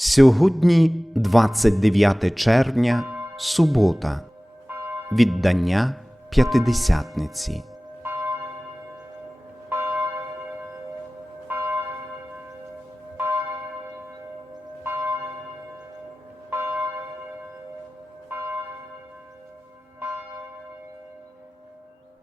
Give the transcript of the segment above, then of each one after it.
Сьогодні 29 червня, субота, віддання п'ятидесятниці.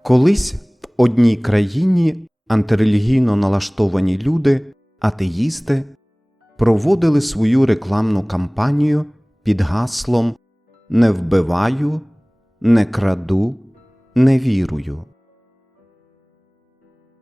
Колись в одній країні антирелігійно налаштовані люди, атеїсти, проводили свою рекламну кампанію під гаслом Не вбиваю, не краду, не вірую.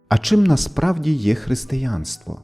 А чим насправді є християнство?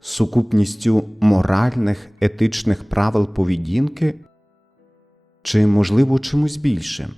Сукупністю моральних етичних правил поведінки чи, можливо, чимось більшим?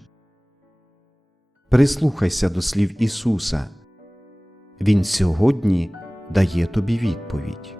Прислухайся до слів Ісуса. Він сьогодні дає тобі відповідь.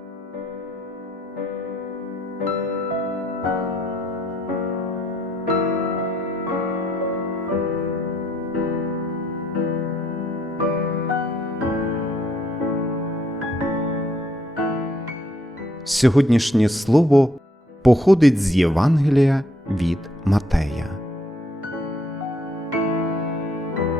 Сьогоднішнє слово походить з Євангелія від Матея.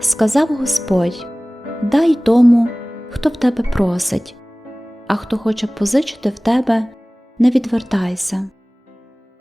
Сказав Господь: Дай тому, хто в тебе просить, а хто хоче позичити в тебе, не відвертайся.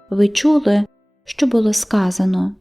Ви чули, що було сказано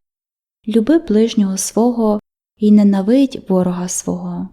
Люби ближнього свого і ненавидь ворога свого.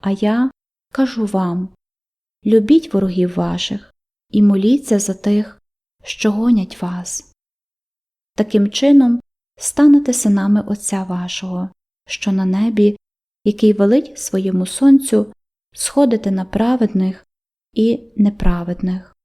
А я кажу вам любіть ворогів ваших і моліться за тих, що гонять вас. Таким чином станете синами Отця вашого, що на небі, який велить своєму сонцю сходити на праведних і неправедних.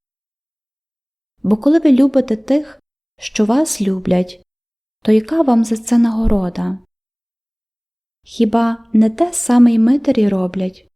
Бо коли ви любите тих, що вас люблять, то яка вам за це нагорода? Хіба не те саме й митарі роблять?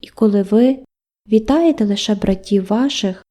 І коли ви вітаєте лише братів ваших,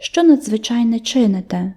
що надзвичайне чините?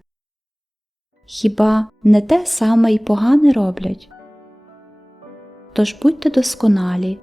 Хіба не те саме й погане роблять? Тож будьте досконалі,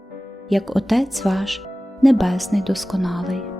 як Отець ваш Небесний досконалий.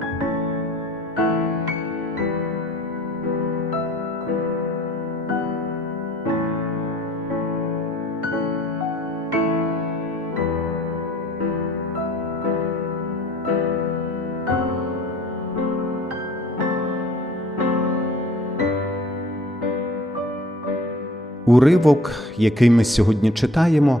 Уривок, який ми сьогодні читаємо,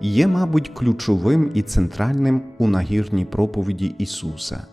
є, мабуть, ключовим і центральним у нагірній проповіді Ісуса.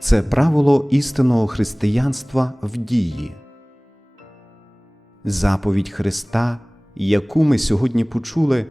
Це правило істинного християнства в дії. Заповідь Христа, яку ми сьогодні почули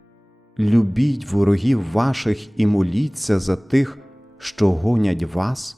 Любіть ворогів ваших і моліться за тих, що гонять вас.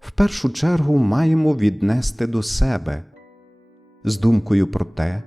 В першу чергу маємо віднести до себе з думкою про те,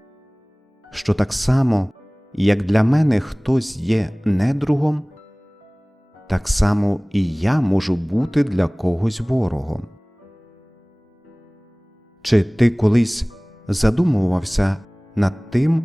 що так само, як для мене хтось є недругом, так само і я можу бути для когось ворогом. Чи ти колись задумувався над тим,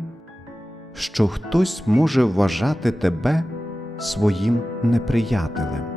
що хтось може вважати тебе своїм неприятелем?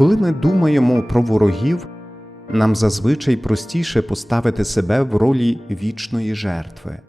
Коли ми думаємо про ворогів, нам зазвичай простіше поставити себе в ролі вічної жертви.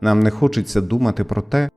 Нам не хочеться думати про те,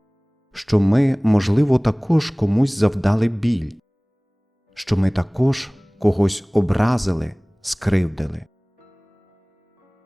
що ми, можливо, також комусь завдали біль, що ми також когось образили, скривдили.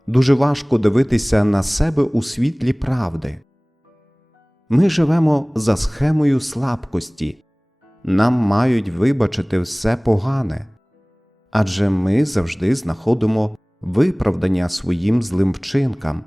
Дуже важко дивитися на себе у світлі правди. ми живемо за схемою слабкості, нам мають вибачити все погане, адже ми завжди знаходимо виправдання своїм злим вчинкам,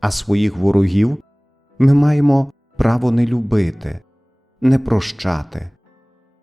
а своїх ворогів ми маємо право не любити, не прощати,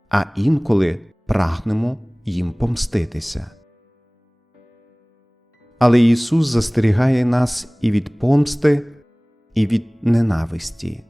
а інколи прагнемо їм помститися. Але Ісус застерігає нас і від помсти, і від ненависті.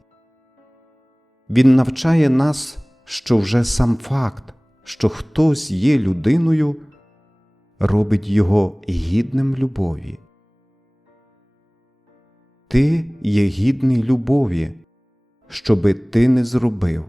Він навчає нас, що вже сам факт, що хтось є людиною, робить його гідним любові. Ти є гідний любові, щоби ти не зробив.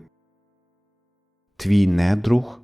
Твій недруг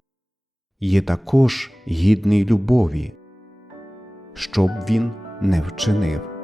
є також гідний любові, щоб він не вчинив.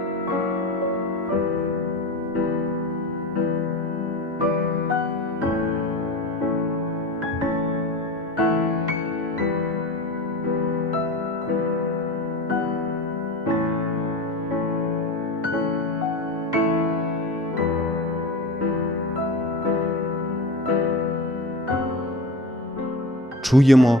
Чуємо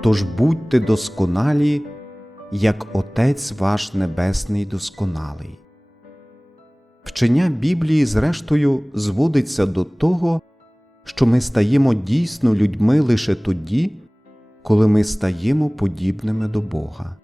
Тож будьте досконалі, як Отець ваш Небесний досконалий. Вчення Біблії, зрештою, зводиться до того, що ми стаємо дійсно людьми лише тоді, коли ми стаємо подібними до Бога.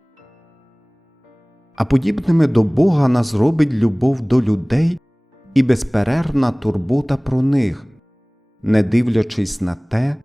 А подібними до Бога нас робить любов до людей і безперервна турбота про них, не дивлячись на те,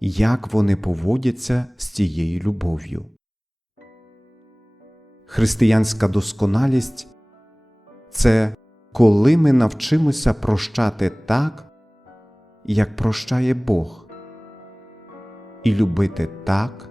як вони поводяться з цією любов'ю. Християнська досконалість це коли ми навчимося прощати так, як прощає Бог, і любити так,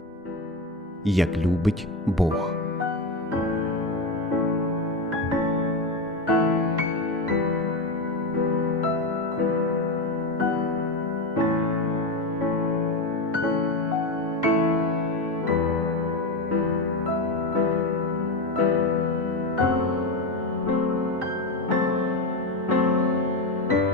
як любить Бог.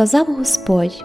Сказав Господь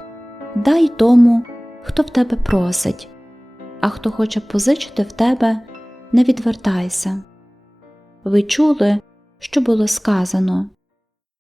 Дай тому, хто в тебе просить, а хто хоче позичити в тебе, не відвертайся. Ви чули, що було сказано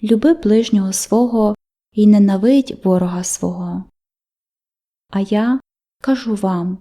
Люби ближнього свого і ненавидь ворога свого. А я кажу вам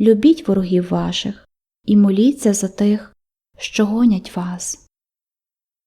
любіть ворогів ваших і моліться за тих, що гонять вас.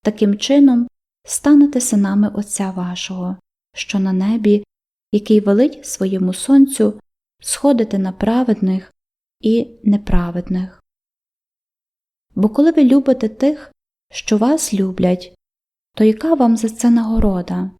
Таким чином станете синами Отця вашого що на небі, який велить своєму сонцю сходити на праведних і неправедних. Бо коли ви любите тих, що вас люблять, то яка вам за це нагорода?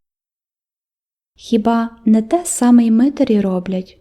Хіба не те саме й митарі роблять?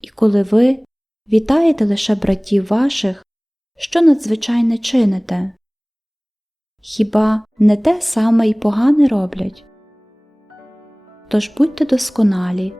І коли ви вітаєте лише братів ваших, що надзвичайне чините? Хіба не те саме й погане роблять? Тож будьте досконалі,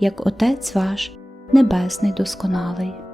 як Отець ваш Небесний досконалий.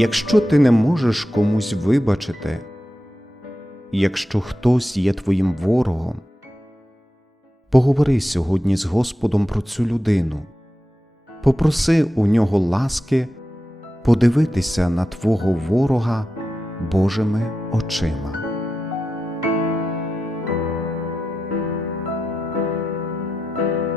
Якщо ти не можеш комусь вибачити, якщо хтось є твоїм ворогом, поговори сьогодні з Господом про цю людину, попроси у нього ласки подивитися на твого ворога Божими очима.